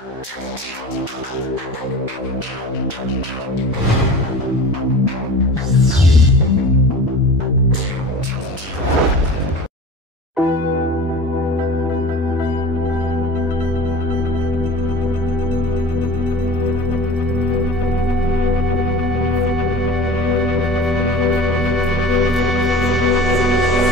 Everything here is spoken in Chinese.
you